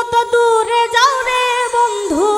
যত দূরে যাও রে বন্ধু।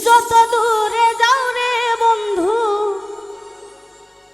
যত দূরে যাও রে বন্ধু।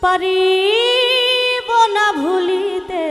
পারিব না ভুলিতে।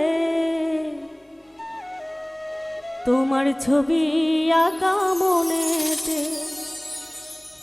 তোমার ছবি আঁকা মনেতে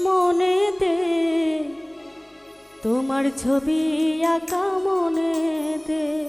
মনেতে। তোমার ছবি আঁকা মনেতে।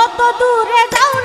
কত দূরে যাও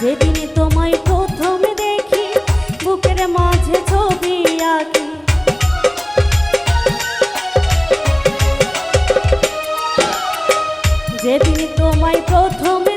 যেদিন তোমায় প্রথম দেখি বুকের মাঝে ছবি আঁকি। যেদিন তোমায় প্রথম